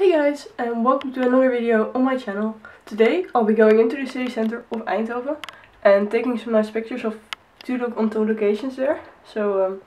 Hey guys and welcome to another video on my channel. Today I'll be going into the city center of Eindhoven and taking some nice pictures of two lo on two locations there. So um,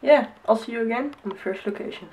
yeah, I'll see you again on the first location.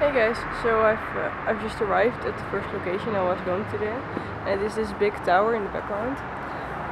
Hey guys, so I've uh, I've just arrived at the first location I was going to there, and this is big tower in the background.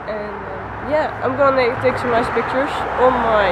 And um, yeah, I'm gonna take some nice pictures on my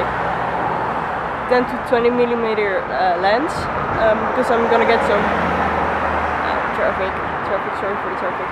10 to 20 millimeter uh, lens um, because I'm gonna get some uh, traffic. Traffic, sorry for the traffic.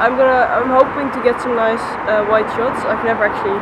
I'm gonna, I'm hoping to get some nice uh, wide shots. I've never actually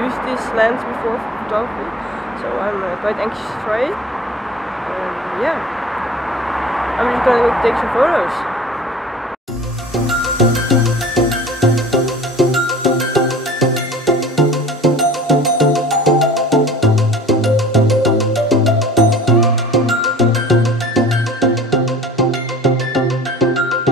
used this lens before for photography, so I'm uh, quite anxious to try it. Um, yeah. I'm just gonna take some photos.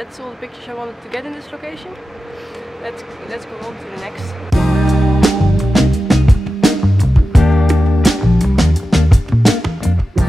That's all the pictures I wanted to get in this location. Let's let's go on to the next.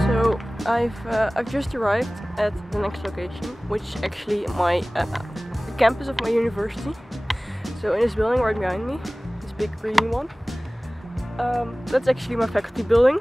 So I've uh, I've just arrived at the next location, which is actually my uh, campus of my university. So in this building right behind me, this big green one. Um, that's actually my faculty building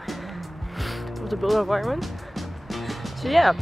of the building environment. So yeah,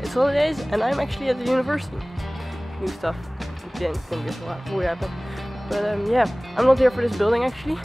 it's holidays and I'm actually at the university. New stuff. Didn't think this would happen. But um, yeah, I'm not here for this building actually.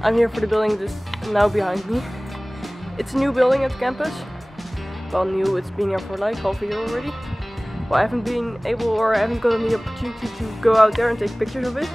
I'm here for the building that's now behind me. It's a new building at campus. Well, new, it's been here for like half a year already. Well, I haven't been able or I haven't gotten the opportunity to go out there and take pictures of it.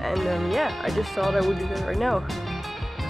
And um, yeah, I just thought I would do that right now.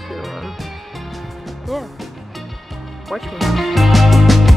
So um, yeah, watch me.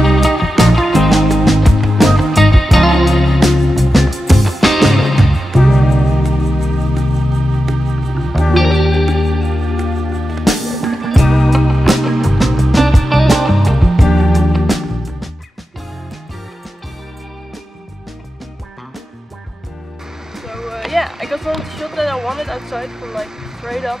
Uh, yeah, I got one shot that I wanted outside from like straight up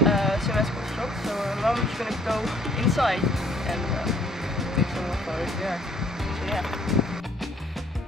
uh, semester shot. So uh, now I'm just gonna go inside and uh, take some more photos there. So yeah.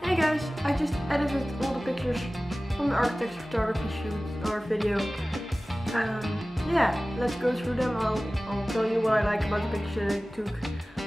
Hey guys, I just edited all the pictures from the architecture photography shoot or video. Um, yeah, let's go through them. I'll, I'll tell you what I like about the picture I took,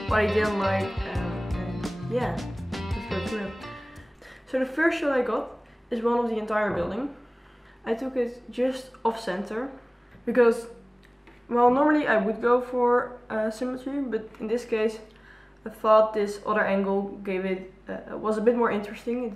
what I didn't like, um, and yeah, let's go through them. So the first shot I got is one of the entire building. I took it just off center because, well, normally I would go for uh, symmetry, but in this case, I thought this other angle gave it uh, was a bit more interesting. It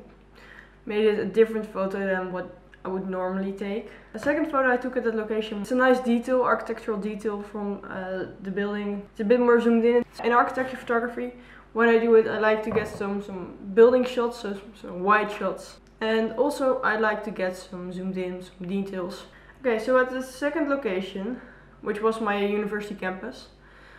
made it a different photo than what I would normally take. The second photo I took at that location. It's a nice detail, architectural detail from uh, the building. It's a bit more zoomed in. In architecture photography, when I do it, I like to get some some building shots, so some, some wide shots. And also I like to get some zoomed in, some details. Okay, so at the second location, which was my university campus,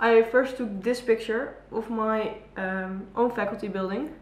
I first took this picture of my um, own faculty building.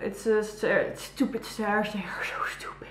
It's a stair, stupid stairs, they are so stupid.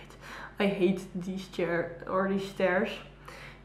I hate these chair or these stairs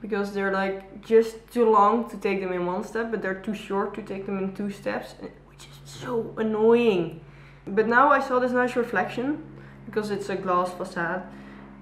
because they're like just too long to take them in one step, but they're too short to take them in two steps, which is so annoying. But now I saw this nice reflection because it's a glass facade.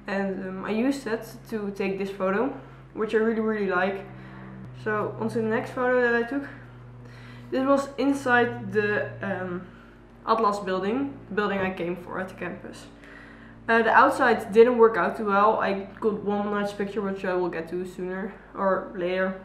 And um, I used it to take this photo which I really really like. So on to the next photo that I took. This was inside the um, Atlas building the building I came for at the campus. Uh, the outside didn't work out too well. I got one nice picture which I will get to sooner or later.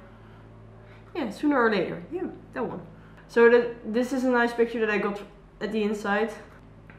Yeah sooner or later. Yeah that one. So this is a nice picture that I got at the inside.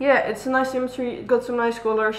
Yeah, it's a nice symmetry, got some nice colors.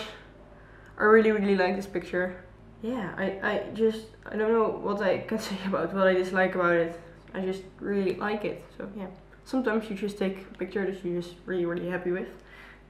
I really really like this picture. Yeah, I, I just, I don't know what I can say about what I dislike about it. I just really like it, so yeah. Sometimes you just take a picture that you're just really really happy with.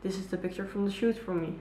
This is the picture from the shoot for me.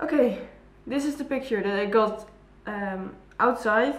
Okay, this is the picture that I got um, outside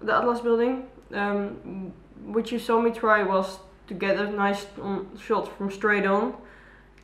the Atlas building. Um, what you saw me try was to get a nice on, shot from straight on.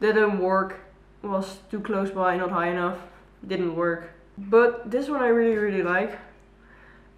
Didn't work, was too close by, not high enough, didn't work. But this one I really really like.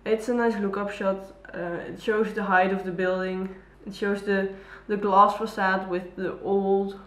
It's a nice look up shot. Uh, it shows the height of the building. It shows the, the glass facade with the old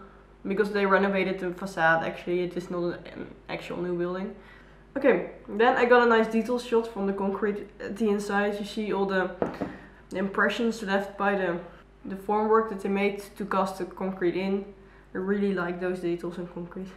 because they renovated the facade actually it is not an actual new building okay then I got a nice detail shot from the concrete at the inside you see all the impressions left by the the formwork that they made to cast the concrete in. I really like those details in concrete.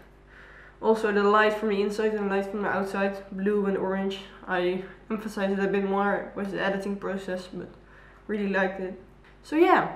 Also the light from the inside and the light from the outside blue and orange. I emphasized it a bit more with the editing process but really liked it. So yeah.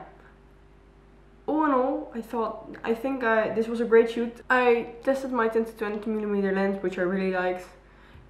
All in all, I thought, I think I, this was a great shoot. I tested my 10 to 20 millimeter lens, which I really liked.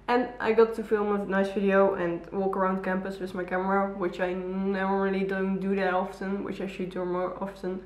And I got to film a nice video and walk around campus with my camera, which I normally don't do that often, which I should do more often.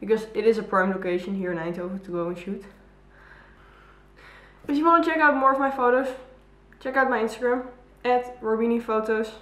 Because it is a prime location here in Eindhoven to go and shoot. If you want to check out more of my photos, check out my Instagram, at Robini Photos.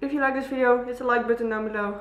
If you like this video, hit the like button down below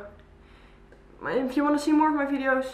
if you want to see more of my videos,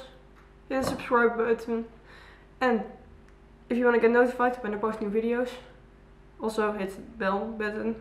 hit the subscribe button. And if you want to get notified when I post new videos, also hit the bell button.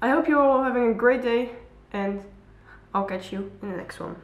I hope you're all having a great day and I'll catch you in the next one.